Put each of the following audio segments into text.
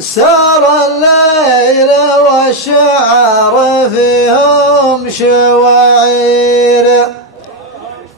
سار الليل والشعر فيهم شواعير.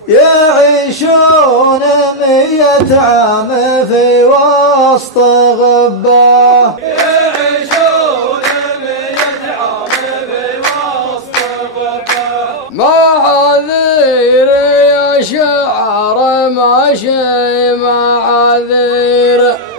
يعيشون مية عام في وسط غبة. يعيشون مية عام في وسط غبة. معاذير يا شعر ماشي معاذير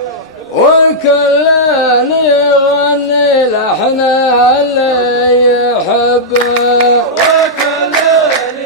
لحن اللي يحبه وكل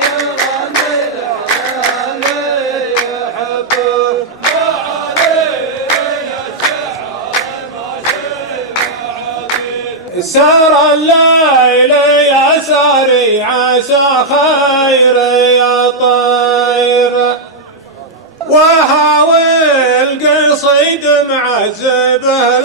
يغني يحبه سار الليل يا ساري عسى خير يا طير. وهاوي القصيد معزبه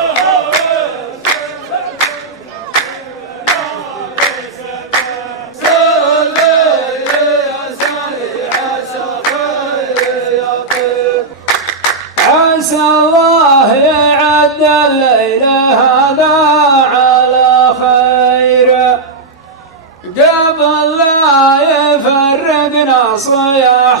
قبل لا يفرقنا صياح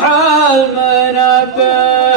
المنبه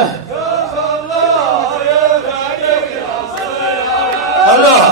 الله.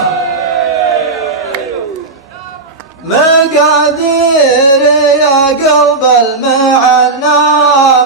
مقادير يا قلب المعنى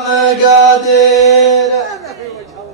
مقادير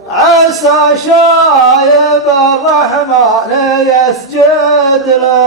عسى شايب الرحمن يسجد لربه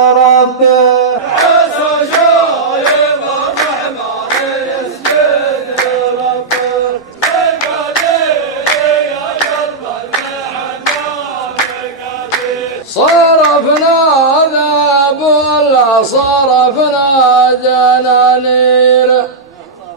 ولا صرفنا دنانير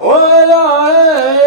ولا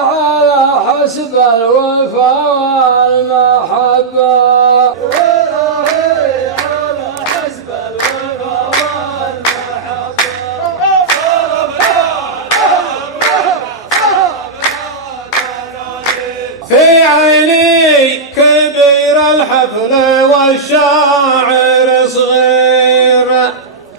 على حسب الوفا والمحبة. في عيني كبير الحفل والشاعر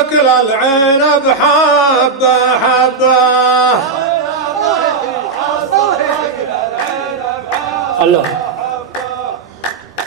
وكل العين بحبة حبة. الله.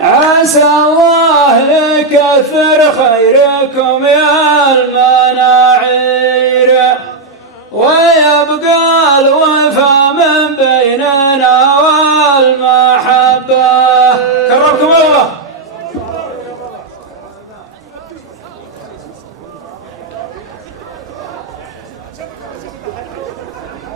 عسى الله يكثر خيركم يا المناعير